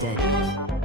disconnected.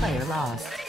Player lost.